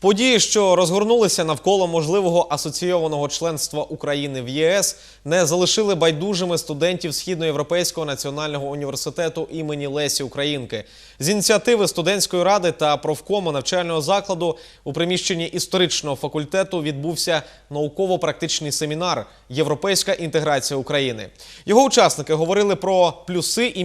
Події, що розгорнулися навколо можливого асоційованого членства України в ЄС, не залишили байдужими студентів Східноєвропейського національного університету імені Лесі Українки. З ініціативи студентської ради та профкому навчального закладу у приміщенні історичного факультету відбувся науково-практичний семінар Європейська інтеграція України. Його учасники говорили про плюси і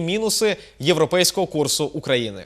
мінуси європейського курсу України.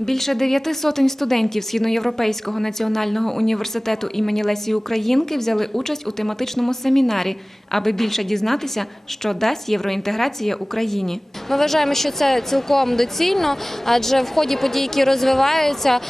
Більше дев'яти сотень студентів Східноєвропейського національного університету імені Лесі Українки взяли участь у тематичному семінарі, аби більше дізнатися, що дасть євроінтеграція Україні. Ми вважаємо, що це цілком доцільно, адже в ході подій, які розвиваються,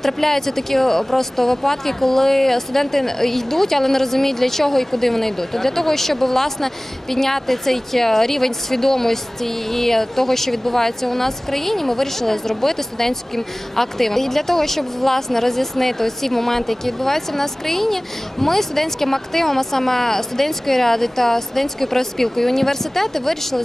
трапляються такі просто випадки, коли студенти йдуть, але не розуміють для чого і куди вони йдуть. Для того, щоб власне підняти цей е, рівень свідомості і того, що відбувається у нас в країні, ми вирішили зробити студентським активом. І для того, щоб власне роз'яснити ці моменти, які відбуваються в нас в країні, ми студентським активом, а саме студентської ради та студентською профспілкою університету, вирішили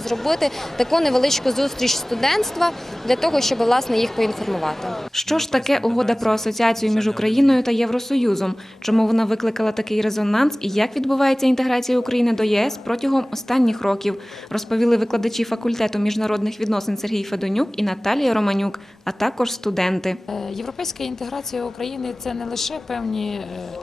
зробити таку невеличку зустріч студентства для того, щоб власне їх поінформувати. Що ж таке угода про асоціацію між Україною та Євросоюзом? Чому вона викликала такий резонанс і як відбувається інтеграція України до ЄС протягом останніх років? Розповіли викладачі факультету міжнародних відносин Сергій Федонюк і Наталія Романюк, а також студенти. Е, Європейська інтеграція України це не лише певні е,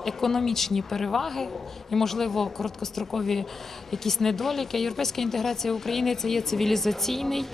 економічні переваги і, можливо, короткострокові якісь недоліки. Європейська інтеграція України це є цивілізаційний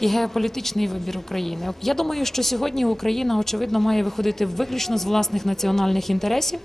і геополітичний вибір України. Я думаю, що сьогодні Україна очевидно має виходити виключно з власних національних інтересів.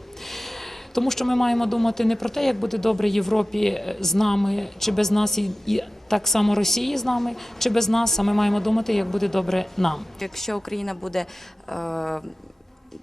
Тому що ми маємо думати не про те, як буде добре Європі е, з нами чи без нас, і, так само Росії з нами чи без нас. А ми маємо думати, як буде добре нам. Якщо Україна буде е,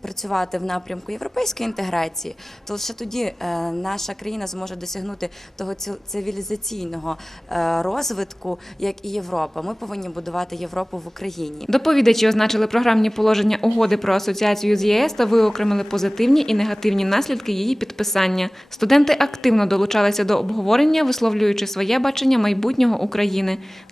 працювати в напрямку європейської інтеграції, то лише тоді е, наша країна зможе досягнути того ці- цивілізаційного е, розвитку, як і Європа. Ми повинні будувати Європу в Україні. Доповідачі означили програмні положення угоди про асоціацію з ЄС та виокремили позитивні і негативні наслідки її підписання. Студенти активно долучалися до обговорення, висловлюючи своє бачення майбутнього України.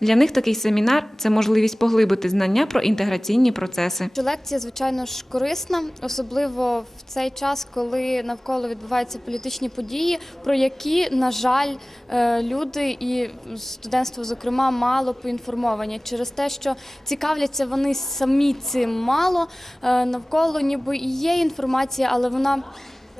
Для них такий семінар це можливість поглибити знання про інтеграційні процеси. Лекція, звичайно ж, корисна, особливо в цей час, коли навколо відбуваються політичні події, про які, на жаль, е, люди і студентство, зокрема, мало поінформовані через те, що цікавляться вони самі цим мало. Е, Навколо ніби і є інформація, але вона.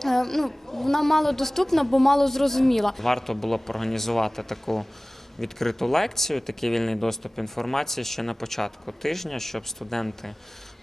е, Ну, вона мало доступна, бо мало зрозуміла. Варто було б організувати таку відкриту лекцію, такий вільний доступ інформації ще на початку тижня, щоб студенти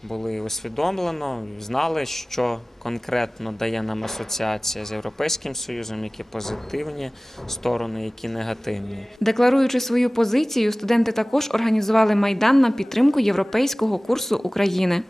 були усвідомлено, знали, що конкретно дає нам асоціація з Європейським Союзом, які позитивні сторони, які негативні. Декларуючи свою позицію, студенти також організували майдан на підтримку європейського курсу України.